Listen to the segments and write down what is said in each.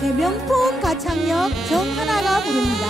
네, 명품 가창력 정하나가 부릅니다.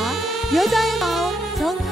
여자의 마음 정하나.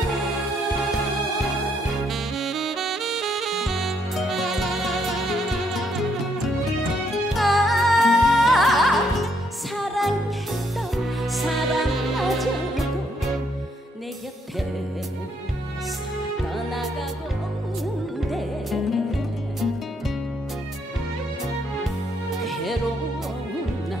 괴로운 나못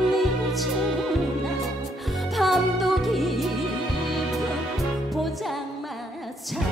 잊은 나 밤도 깊은 포장마차에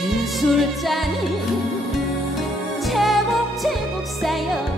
빈 술잔이 제목제목 쌓여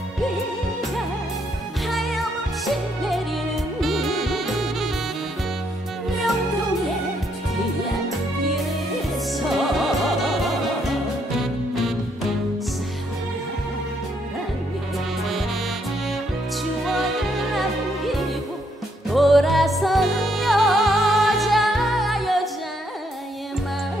돌아서는 여자 여자의 마음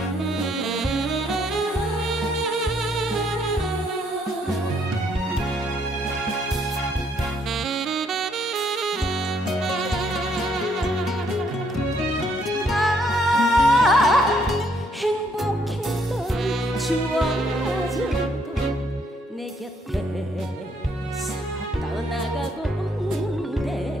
곁에서 떠나가고 온데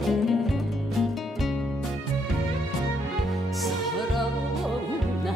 서러웠나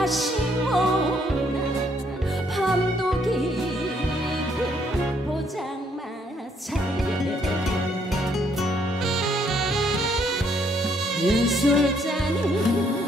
아쉬웠나 밤도 길고 보장마차에 네. 눈술잔이